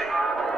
safety.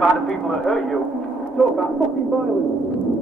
about the people that hurt you. Talk about fucking violence.